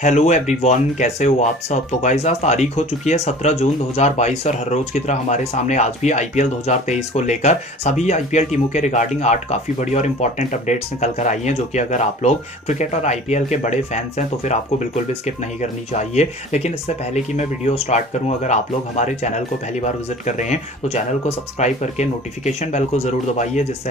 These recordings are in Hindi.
हेलो एवरीवन कैसे हो आप सब? तो गाइज़ आज तारीख हो चुकी है 17 जून 2022 और हर रोज की तरह हमारे सामने आज भी आईपीएल 2023 को लेकर सभी आईपीएल टीमों के रिगार्डिंग आठ काफ़ी बड़ी और इंपॉर्टेंट अपडेट्स निकल कर आई हैं, जो कि अगर आप लोग क्रिकेट और आईपीएल के बड़े फैंस हैं तो फिर आपको बिल्कुल भी स्किप नहीं करनी चाहिए। लेकिन इससे पहले कि मैं वीडियो स्टार्ट करूँ, अगर आप लोग हमारे चैनल को पहली बार विज़िट कर रहे हैं तो चैनल को सब्सक्राइब करके नोटिफिकेशन बेल को ज़रूर दबाइए, जिससे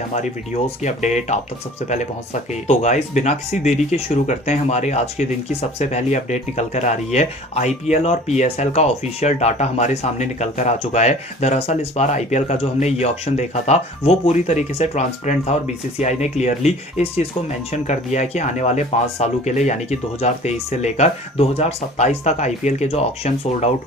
हमारी वीडियोज़ की अपडेट आप तक सबसे पहले पहुँच सके। तो गाइज़ बिना किसी देरी के शुरू करते हैं हमारे आज के दिन की सबसे पहली अपडेट निकल कर आ रही है। आईपीएल और पीएसएल का ऑफिशियल डाटा हमारे सामने निकल कर आ चुका है। दरअसल इस बार आईपीएल का जो हमने ये ऑप्शन देखा था, वो पूरी तरीके से ट्रांसपेरेंट था और बीसीसीआई ने क्लियरली इस चीज़ को मेंशन कर दिया है कि आने वाले पाँच सालों के लिए, यानी कि 2023 से लेकर 2027 तक आईपीएल के जो ऑप्शन सोल्ड आउट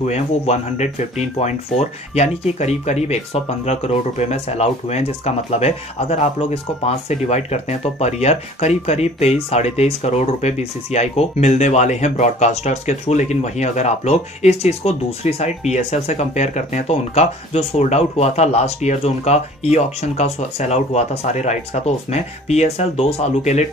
हुए हैं, वो 115.4 यानी कि करीब करीब 115 करोड़ रुपए में सेल आउट हुए हैं, जिसका मतलब है अगर आप लोग इसको पाँच से डिवाइड करते हैं तो पर ईयर करीब करीब तेईस, साढ़े तेईस करोड़ रुपए बीसीसीआई को मिलने वाले हैं। ब्रॉडकास्टर्स के थ्रू लेकिन वहीं अगर आप लोग इस चीज़ को दूसरी साइड पीएसएल से कंपेयर करते हैं तो उनका जो सोल्ड आउट हुआ था लास्ट ईयर जो उनका ई ऑप्शन का सेल आउट हुआ था सारे राइट्स का तो उसमें पीएसएल दो सालों के लिए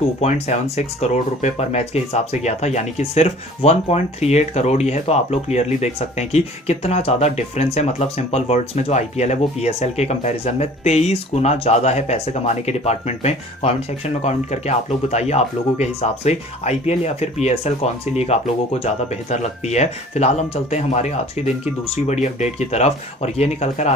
2.76 करोड़ रुपए पर मैच के हिसाब से गया था, यानी कि सिर्फ़ 1.38 करोड़ ये है तो आप लोग क्लियरली देख सकते हैं कि कितना ज़्यादा डिफरेंस है मतलब सिंपल वर्ड्स में जो आईपीएल है, वो पीएसएल के कंपैरिजन में तेईस गुना ज़्यादा है पैसे कमाने के डिपार्टमेंट में। कमेंट सेक्शन में कमेंट करके आप लोग बताइए, आप लोगों के हिसाब से आईपीएल या फिर पीएसएल कौन सी लीग आप लोगों को ज़्यादा बेहतर लगती है। फ़िलहाल हम चलते हैं हमारे आज के दिन की दूसरी बड़ी अपडेट की तरफ़ और ये निकल कर आ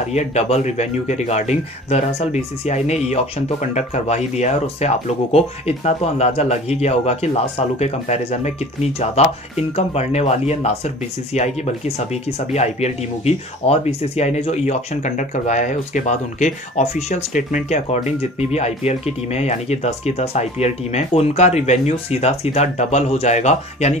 रही है डबल रिवेन्यू के रिगार्डिंग दरअसल बीसीसीआई ने ई ऑप्शन तो कंडक्ट करवा ही दिया है और उससे आप लोगों को इतना तो अंदाज़ा लग ही गया होगा कि लास्ट सालों के कंपैरिजन में कितनी ज़्यादा इनकम बढ़ने वाली है, ना सिर्फ़ बीसीसीआई की बल्कि सभी की सभी आईपीएल टीमों की। और बीसीसीआई ने जो ई ऑप्शन कंडक्ट करवाया है, उसके बाद उनके ऑफिशियल स्टेटमेंट के अकॉर्डिंग जितनी भी आईपीएल की टीमें हैं, यानी कि दस की दस आईपीएल टीमें उनका रिवेन्यू सीधा सीधा डबल हो जाएगा। यानी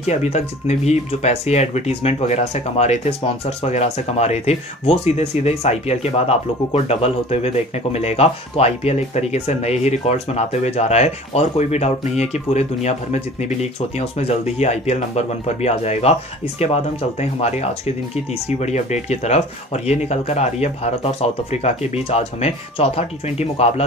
कि अभी तक जितने भी जो पैसे एडवर्टीजमेंट वगैरह से कमा रहे थे स्पॉन्सर्स वगैरह से कमा रहे थे, वो सीधे सीधे इस आईपीएल के बाद आप लोगों को डबल होते हुए देखने को मिलेगा। तो आईपीएल एक तरीके से नए ही रिकॉर्ड्स बनाते हुए जा रहा है और कोई भी डाउट नहीं है कि पूरे दुनिया भर में जितनी भी लीग्स होती हैं, उसमें जल्दी ही आईपीएल नंबर वन पर भी आ जाएगा। इसके बाद हम चलते हैं हमारे आज के दिन की तीसरी बड़ी अपडेट की तरफ़ और ये निकल कर आ रही है भारत और साउथ अफ्रीका के बीच। आज हमें चौथा टी मुकाबला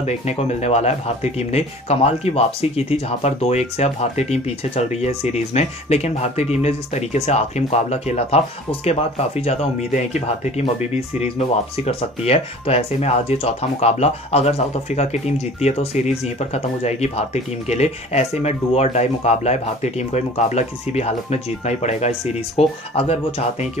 देखने को मिलने वाला है। भारतीय टीम ने कमाल की वापसी की थी, जहाँ पर दो एक से अब भारतीय टीम पीछे चल रही है सीरीज़ में। लेकिन भारतीय टीम ने जिस तरीके से आखिरी मुकाबला खेला था, उसके बाद काफ़ी ज़्यादा उम्मीदें हैं कि भारतीय टीम अभी भी सीरीज़ में वापसी कर सकती है। तो ऐसे में आज ये चौथा मुकाबला, अगर साउथ अफ्रीका की टीम जीतती है तो सीरीज़ यहीं पर खत्म हो जाएगी भारतीय टीम के लिए। ऐसे में डू और डाई मुकाबला है, भारतीय टीम को ये मुकाबला किसी भी हालत में जीतना ही पड़ेगा इस सीरीज़ को। अगर वो चाहते हैं कि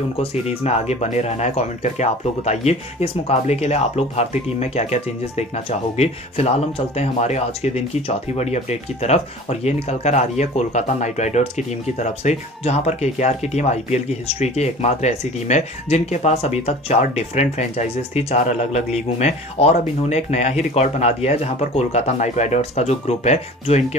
उनको सीरीज़ में आगे बने रहना है, कॉमेंट करके आप लोग बताइए। इस मुकाबले के लिए आप लोग भारतीय टीम में क्या क्या चेंजेस देखना चाहोगे? फ़िलहाल हम चलते हैं हमारे आज के दिन की चौथी बड़ी अपडेट की तरफ़। और ये निकल कर आ रही है कोलकाता नाइट राइडर्स की टीम की तरफ़ से, जहाँ पर के की टीम आईपीएल की हिस्ट्री की एकमात्र ऐसी टीम है, जिनके पास अभी तक चार डिफरेंट फ्रेंचाइजेस थी, चार अलग अलग लीगों में, और अब इन्होंने एक नया ही रिकॉर्ड बना दिया है, जहाँ पर कोलकाता नाइट राइडर्स का जो ग्रुप है, जो इनके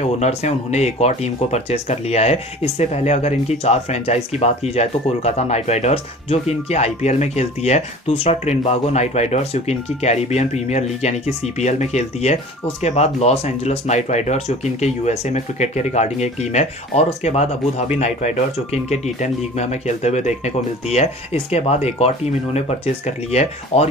ओनर्स हैं, उन्होंने एक और टीम को परचेज कर लिया है। इससे पहले अगर इनकी चार फ्रेंचाइज की बात की जाए तो कोलकाता नाइट राइडर्स, जो कि इनकी आईपीएल में खेलती है, दूसरा ट्रिनबागो नाइट राइडर्स, जो कि इनकी कैरिबियन प्रीमियर लीग यानी कि सीपीएल में खेलती है, उसके बाद लॉस एंजलस नाइट राइडर्स, जो कि इनके यूएसए में क्रिकेट के रिगार्डिंग एक टीम है, और उसके बाद अबू धाबी नाइट राइडर्स जो कि इनके टी लीग में हमें खेलते हुए देखने को मिलती है। इसके बाद एक और टीम इन्होंने परचेज कर ली है, और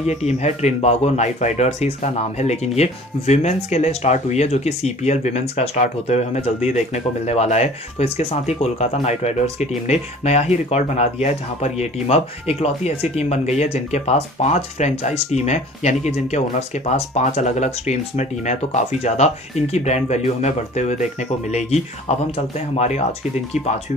ये टीम है ट्रिनबागो नाइट राइडर्स ही इसका नाम है। लेकिन ये विमेंस के लिए स्टार्ट हुई है, जो कि सीपीएल विमेंस का स्टार्ट होते हुए हमें जल्दी देखने को मिलने वाला है। तो इसके साथ ही कोलकाता नाइट राइडर्स की टीम ने नया ही रिकॉर्ड बना दिया है, जहाँ पर ये टीम अब इकलौती ऐसी टीम बन गई है, जिनके पास पाँच फ्रेंचाइज टीम है, यानी कि जिनके ओनर्स के पास पाँच अलग अलग स्ट्रीम्स में टीम है। तो काफ़ी ज़्यादा इनकी ब्रांड वैल्यू हमें बढ़ते हुए देखने को मिलेगी। अब हम चलते हैं हमारे आज के दिन की पांचवी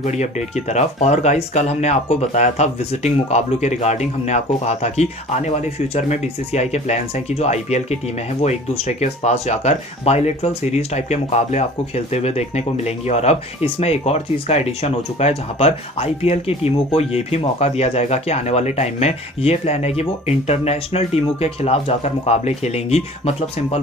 बड़ी अपडेट की तरफ़। और गाइस कल हमने आपको बताया था विजिटिंग मुकाबलों के रिगार्डिंग हमने आपको कहा था कि आने वाले फ्यूचर में बीसीसीआई के प्लान्स हैं कि जो आईपीएल की टीमें हैं, वो एक दूसरे के पास जाकर बायोलेट्रल सीरीज़ टाइप के मुकाबले आपको खेलते हुए देखने को मिलेंगी। और अब इसमें एक और चीज़ का एडिशन हो चुका है, जहाँ पर आईपीएल की टीमों को ये भी मौका दिया जाएगा कि आने वाले टाइम में ये प्लान है कि वो इंटरनेशनल टीमों के खिलाफ जाकर मुकाबले खेलेंगी। मतलब सिंपल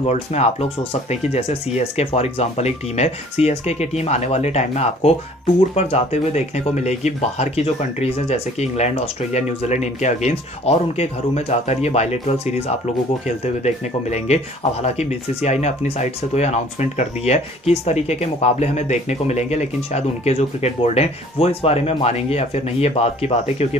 वर्ड्स में आप लोग सोच सकते हैं कि जैसे सीएसके फॉर एग्ज़ाम्पल एक टीम है। सी की टीम आने वाले टाइम में आपको टूर पर जाते हुए देखने को मिलेगी बाहर की जो कंट्रीज़ हैं, जैसे कि इंग्लैंड ऑस्ट्रेलिया न्यूजीलैंड इनके अगेंस्ट और उनके घरों में जाकर ये बायोलेट्रल सीरीज़ आप लोगों को खेलते हुए देखने को मिलेंगे। अब हालाँकि बीसीसीआई ने अपनी साइड से तो ये अनाउंसमेंट कर दी है कि इस तरीके के मुकाबले हमें देखने को मिलेंगे, लेकिन शायद उनके जो क्रिकेट बोर्ड हैं, वो इस बारे में मानेंगे या फिर नहीं, ये बात की बात है, क्योंकि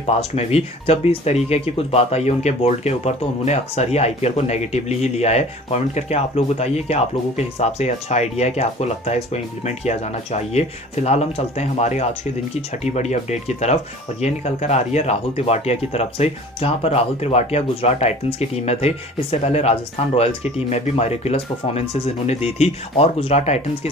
पास्ट में भी जब भी इस तरीके की कुछ बात आई है उनके बोर्ड के ऊपर तो उन्होंने अक्सर ही आईपीएल को नेगेटिवली ही लिया है। कमेंट करके आप लोग बताइए कि आप लोगों के हिसाब से अच्छा आइडिया है कि आपको लगता है इसको इंप्लीमेंट किया जाना चाहिए। फ़िलहाल हम चलते हैं हमारे आज के दिन की छठी बड़ी अपडेट की तरफ़ और ये निकल कर आ रही है राहुल तिवाटिया की तरफ़ से, जहाँ पर राहुल तिवाटिया गुजरात टाइटन्स की टीम में थे। इससे पहले राजस्थान रॉयल्स की टीम में भी मायरिकुलस परफॉर्मेंसेज इन्होंने दी थी और गुजरात टाइटन्स की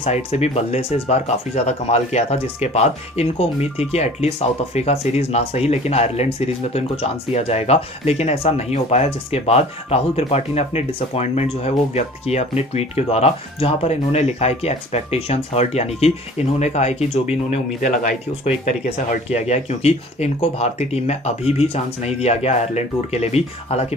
साइड से भी बल्ले से इस बार काफ़ी ज़्यादा कमाल किया था, जिसके बाद इनको उम्मीद थी कि एटलीस्ट साउथ अफ्रीका सीरीज़ ना सही, लेकिन आयरलैंड सीरीज़ में तो इनको चांस दिया जाएगा, लेकिन ऐसा नहीं हो पाया, जिसके बाद राहुल त्रिपाठी ने अपने डिसअपॉइंटमेंट जो है वो व्यक्त किया अपने ट्वीट के द्वारा, जहाँ पर इन्होंने लिखा है कि एक्सपेक्टेशन हर्ट यानी कि इन्होंने कहा है कि जो भी इन्होंने उम्मीदें लगाई थी उसको एक तरीके से हर्ट किया गया क्योंकि इनको भारतीय टीम में अभी भी चांस नहीं दिया गया आयरलैंड टूर के लिए भी। हालाँकि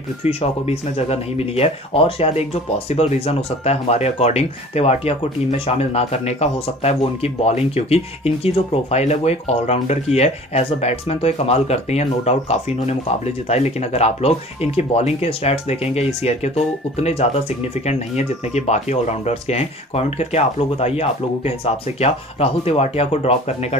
पृथ्वी शॉ को भी इसमें जगह नहीं मिली है, और शायद एक जो पॉसिबल रीजन हो सकता है हमारे अकॉर्डिंग तेवाटिया को टीम में शामिल ना करने का हो सकता है, वो उनकी बॉलिंग क्योंकि इनकी जो प्रोफ़ाइल है वो एक ऑलराउंडर की है। एज अ बैट्समैन तो ये कमाल करते हैं नो डाउट काफ़ी इन्होंने मुकाबले जिताए, लेकिन अगर आप लोग इनकी बॉलिंग के स्टैट्स देखेंगे इस ईयर के तो उतने ज़्यादा सिग्निफिकेंट नहीं है जितने कि बाकी ऑलराउंडर्स के हैं। कमेंट करके आप लोग बताइए, आप लोगों के हिसाब से क्या? राहुल तिवाटिया को ड्रॉप करने का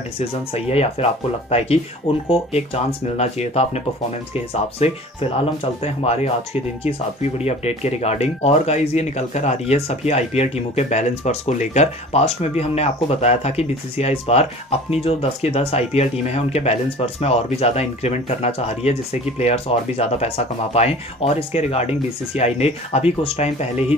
डिसीज़न सही है या फिर आपको लगता है कि उनको एक चांस मिलना चाहिए था अपने परफॉर्मेंस के हिसाब से। फ़िलहाल हम चलते हैं हमारे आज के दिन की सातवीं बड़ी अपडेट के रिगार्डिंग और गाइज़ ये निकल कर आ रही है सभी आईपीएल टीमों के बैलेंस वर्स को लेकर। पास्ट में भी हमने आपको बताया था कि बीसीसीआई इस बार अपनी जो 10 की 10 आईपीएल टीमें हैं, उनके बैलेंस वर्स में और भी ज़्यादा इंक्रीमेंट करना चाह रही है, जिससे कि प्लेयर्स और भी ज़्यादा पैसा कमा पाए। और इसके रिगार्डिंग बीसीसीआई ने अभी कुछ टाइम पहले ही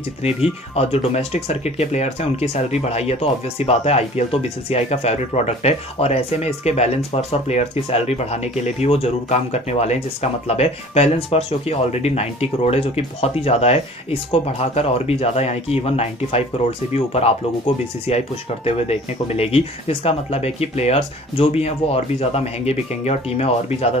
जितने भी जो डोमेस्टिक सर्किट के प्लेयर्स हैं, उनकी सैलरी बढ़ाई है तो ऑब्वियसली बात है आईपीएल तो बीसीसीआई का फेवरेट प्रोडक्ट है। और ऐसे में इसके बैलेंस वर्स और प्लेयर्स की सैलरी बढ़ाने के लिए भी वो ज़रूर काम करने वाले हैं, जिसका मतलब है बैलेंस वर्स जो कि ऑलरेडी नाइन्टी करोड़ है, जो कि बहुत ही ज़्यादा है। इसको बढ़ाकर और भी ज़्यादा, यानी कि इवन 95 करोड़ से भी ऊपर आप लोगों को बीसीसीआई पुश करते हुए देखने को मिलेगी। जिसका मतलब है कि प्लेयर्स जो भी हैं, वो और भी ज़्यादा महँगे बिकेंगे और टीमें और भी ज़्यादा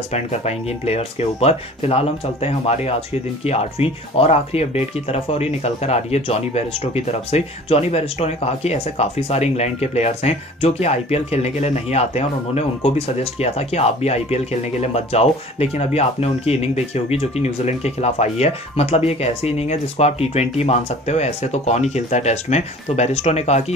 स्पेंड कर पाएँगी इन प्लेयर्स के ऊपर। फ़िलहाल हम चलते हैं हमारे आज के दिन की आठवीं और आखिरी अपडेट की तरफ़ और ये निकल कर आ रही है जॉनी बेरिस्टो की तरफ़ से। जॉनी बेरिस्टो ने कहा कि ऐसे काफ़ी सारे इंग्लैंड के प्लेयर्स हैं, जो कि आईपीएल खेलने के लिए नहीं आते हैं और उन्होंने उनको भी सजेस्ट किया था कि आप भी आईपीएल खेलने के लिए मत जाओ। लेकिन अभी आपने उनकी इनिंग देखी होगी जो कि न्यूजीलैंड के खिलाफ आई है। मतलब ये एक ऐसी इनिंग है जिसको आप टी मान सकते हो। ऐसे तो कौन ही खेलता है टेस्ट में। तो बैरिस्टो ने कहा कि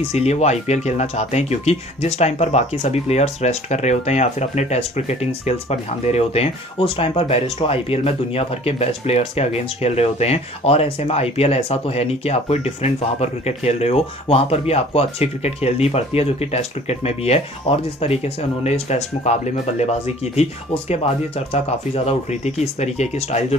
इसीलिए वो आईपीएल खेलना चाहते हैं क्योंकि जिस टाइम पर बाकी सभी प्लेयर्स रेस्ट कर रहे होते हैं या फिर अपने टेस्ट क्रिकेटिंग स्किल्स पर ध्यान दे रहे होते हैं, उस टाइम पर बैरिस्टो आईपीएल में दुनिया भर के बेस्ट प्लेयर्स के अगेंस्ट खेल रहे होते हैं। और ऐसे में आईपीएल ऐसा तो है नहीं कि आप कोई डिफरेंट वहाँ पर क्रिकेट खेल रहे हो। वहाँ पर भी आपको अच्छी क्रिकेट खेलनी पड़ती है जो कि टेस्ट क्रिकेट में भी है। और जिस तरीके से उन्होंने इस टेस्ट मुकाबले में बल्लेबाजी की थी। उसके बाद ये चर्चा काफ़ी ज़्यादा उठ रही थी कि इस तरीके की स्टाइल, जो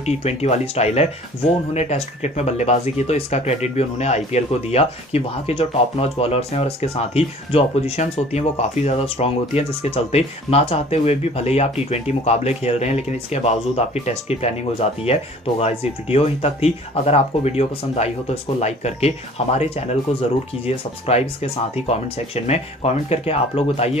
टी वाली स्टाइल है, वो उन्होंने टेस्ट क्रिकेट में बल्लेबाजी की तो इसका क्रेडिट भी उन्होंने आईपीएल को दिया कि वहाँ के जो टॉप नॉच बॉलर्स हैं और इसके साथ ही जो अपोजिशन होती हैं, वो काफ़ी ज़्यादा स्ट्रॉन्ग होती है, जिसके चलते ना चाहते हुए भी भले ही आप टी मुकाबले खेल रहे हैं, लेकिन इसके बावजूद आपकी टेस्ट की प्लानिंग हो जाती है। तो गाइज़ ये वीडियो यहीं तक थी। अगर आपको वीडियो पसंद आई हो तो इसको लाइक करके हमारे चैनल को ज़रूर कीजिए सब्सक्राइब के साथ ही कॉमेंट सेक्शन में। कॉमेंट करके आप लोग बताइए,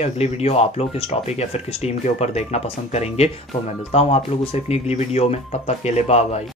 अगली वीडियो आप लोग किस टॉपिक या फिर किस टीम के ऊपर देखना पसंद करेंगे तो मैं मिलता हूँ आप लोगों से अपनी अगली वीडियो में। तब तक के लिए बाय बाय